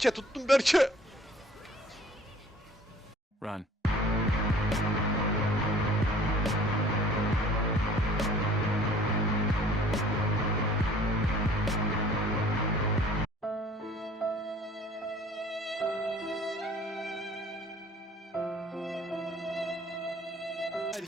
Berke tuttum Berke. Run.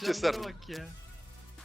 Keserdim. Bak ya.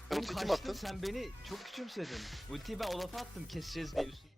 Sen ulti kim attın? Sen beni çok küçümsedin. Ultiyi ben Olaf'a attım keseceğiz diye üstüne.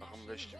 Ahım leş gibi.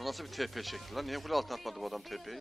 Bu nasıl bir TP şekli lan? Niye kule altına atmadı bu adam TP'yi?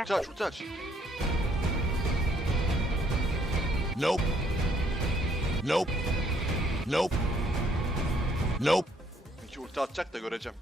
Ulti aç, ulti aç. Nope. Nope. Nope. Nope. Çünkü ulti atacak da göreceğim.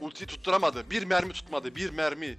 Ultiyi tutturamadı. Bir mermi tutmadı. Bir mermi.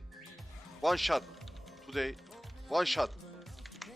One shot. Today. One shot.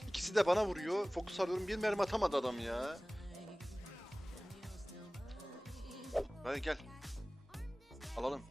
İkisi de bana vuruyor. Fokus alıyorum. Bir mermi atamadı adam ya. Hadi gel. Alalım.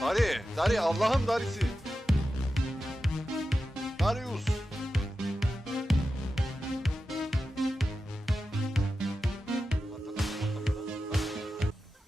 Dari. Dari. Allah'ım Darisi. Darius.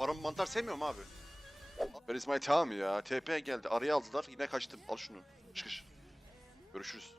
Baron mantar sevmiyorum abi. Where is my time ya? TP geldi. Araya aldılar. Yine kaçtım. Al şunu. Çıkış. Görüşürüz.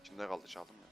İçinde kaldı çaldım ya.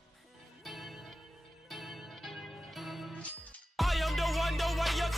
I am the one, the way your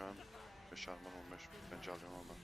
Şu an 5 armor 15 bence alacağım ondan.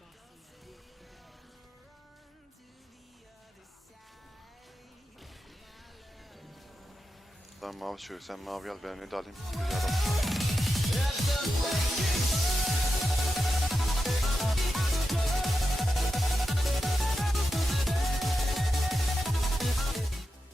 Ben mavi şöyle sen mavi al ben ne de alayım.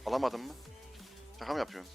Alamadın mı? Şaka mı yapıyorsun?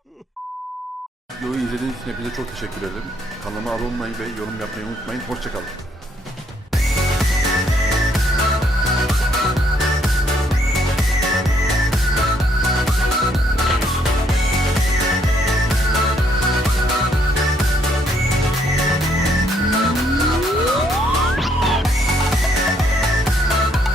Videoyu izlediğiniz için hepinize çok teşekkür ederim. Kanalıma abone olmayı ve yorum yapmayı unutmayın. Hoşçakalın.